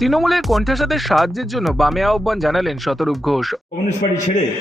তৃণমূলের কণ্ঠাসাদের সাহায্যের জন্য বামে আহ্বান জানালেন শতরূপ ঘোষ। কমিউনিস্ট পার্টি ছেড়ে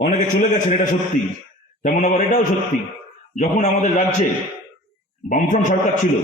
অনেকে চলে গেছেন, এটা সত্যি। তেমন আবার এটাও সত্যি। যখন আমাদের রাজ্যে বামফ্রন্ট সরকার ছিল,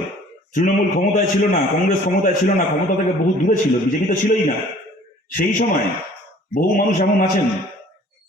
তৃণমূল ক্ষমতায় ছিল না, কংগ্রেস ক্ষমতায় ছিল না, ক্ষমতা থেকে বহু দূরে ছিল, বিজেপি তো ছিলই না। সেই সময় বহু মানুষ এমন আছেন,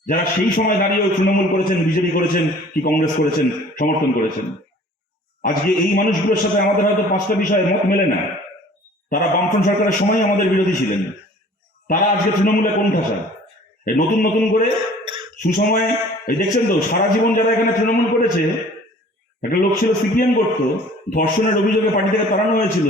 যারা সেই সময় দাঁড়িয়েও তৃণমূল করেছেন, বিজেপি করেছেন, কি কংগ্রেস করেছেন, সমর্থন করেছেন। আজকে এই মানুষগুলোর সাথে আমাদের হয়তো পাঁচটা বিষয়ে মত মেলে না। তারা বামফ্রন্ট সরকারের সময় আমাদের বিরোধী ছিলেন। তারা আজকে তৃণমূলে কোন ঠাসা এই নতুন নতুন করে সুসময়ে, এই দেখছেন তো, সারা জীবন যারা এখানে তৃণমূল করেছে, একটা লোক ছিল সিপিএম করতো, ধর্ষণের অভিযোগে পার্টি থেকে তাড়ানো হয়েছিল,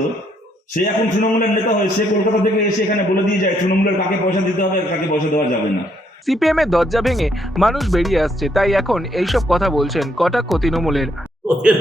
সে এখন তৃণমূলের নেতা হয়ে সে কলকাতা থেকে এসে এখানে বলে দিয়ে যায়, তৃণমূলের কাকে পয়সা দিতে হবে, কাকে পয়সা দেওয়া যাবে না। সিপিএম এর দরজা ভেঙে মানুষ বেরিয়ে আসছে, তাই এখন এইসব কথা বলছেন কটাক্ষ তৃণমূলের। ওদের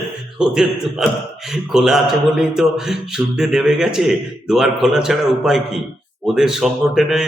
ওদের দুয়ার খোলা আছে বলেই তো শূন্যে নেমে গেছে। দুয়ার খোলা ছাড়া উপায় কি? ওদের সংগঠনে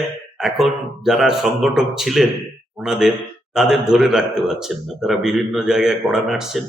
এখন যারা সংগঠক ছিলেন ওনাদের, তাদের ধরে রাখতে পারছেন না। তারা বিভিন্ন জায়গায় কড়া নাড়ছেন।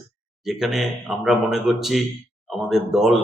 যেখানে আমরা মনে করছি আমাদের দল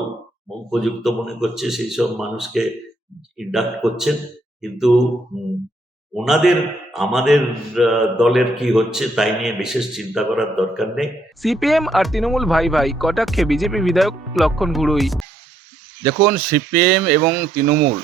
উপযুক্ত মনে করছে, সেই সব মানুষকে ইন্ডাক্ট করছেন। কিন্তু ওনাদের আমাদের দলের কি হচ্ছে তাই নিয়ে বিশেষ চিন্তা করার দরকার নেই। সিপিএম আর তৃণমূল ভাই ভাই কটাক্ষে বিজেপি বিধায়ক লক্ষণ ঘুরুই দেখুন সিপিএম এবং তৃণমূল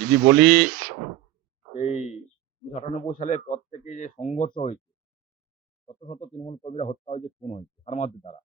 যদি বলি এই উনিশশো আটানব্বই সালের পর থেকে যে সংঘর্ষ হয়েছে শত শত তৃণমূল কর্মীরা হত্যা হয়েছে খুন হয়েছে হারমাদের দ্বারা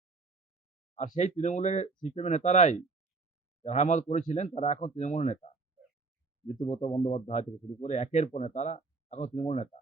আর সেই তৃণমূলের সিপিএম নেতারাই যারা হারমাদ করেছিলেন তারা এখন তৃণমূল নেতা। ঋতুব্রত বন্দ্যোপাধ্যায় থেকে শুরু করে একের পর নেতারা এখন তৃণমূল নেতা।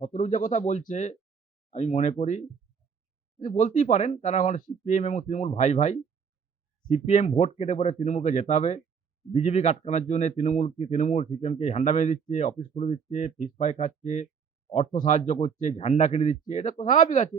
শতরূপ যে কথা বলছে, আমি মনে করি বলতেই পারেন, কারণ এখন সিপিএম এবং তৃণমূল ভাই ভাই। সিপিএম ভোট কেটে পরে তৃণমূলকে যেতে হবে। বিজেপি আটকানোর জন্য তৃণমূলকে তৃণমূল সিপিএমকে ঝান্ডা মেরে দিচ্ছে, অফিস খুলে দিচ্ছে, ফিস পাই খাচ্ছে, অর্থ সাহায্য করছে, ঝান্ডা কেটে দিচ্ছে, এটা তো স্বাভাবিক আছে।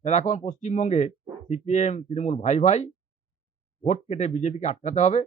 তাহলে এখন পশ্চিমবঙ্গে সিপিএম, তৃণমূল ভাই ভাই ভোট কেটে বিজেপিকে আটকাতে হবে।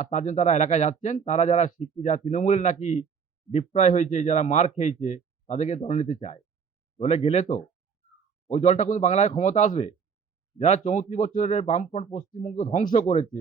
আর তার জন্য তারা এলাকায় যাচ্ছেন। তারা যারা সিপি যারা তৃণমূলের নাকি ডিপ্রায় হয়েছে যারা মার খেয়েছে তাদেরকে দলে নিতে চায়। দলে গেলে তো। ওই দলটা কিন্তু বাংলায় ক্ষমতা আসবে। যারা চৌত্রিশ বছরের বামফ্রন্ট পশ্চিমবঙ্গ ধ্বংস করেছে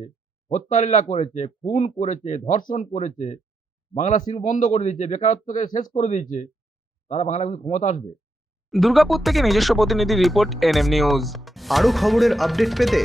হত্যালীলা করেছে খুন করেছে ধর্ষণ করেছে বাংলা শিল্প বন্ধ করে দিয়েছে বেকারত্বকে শেষ করে দিয়েছে তারা বাংলা কিন্তু ক্ষমতা আসবে। দুর্গাপুর থেকে নিজস্ব প্রতিনিধি রিপোর্ট এনএম নিউজ। আরও খবরের আপডেট পেতে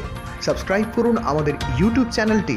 সাবস্ক্রাইব করুন আমাদের ইউটিউব চ্যানেলটি।